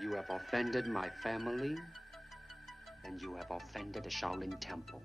You have offended my family, and you have offended the Shaolin Temple.